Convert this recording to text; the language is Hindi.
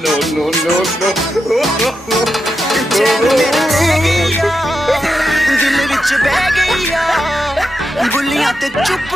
No, no, no, no. ਚੈਨ ਮੇਰਾ ਲੈ ਗਈ ਆ ਦਿਲ ਵਿੱਚ ਬਹਿ ਗਈ ਆ ਬੁੱਲੀਆਂ ਤੇ ਚੁੱਪ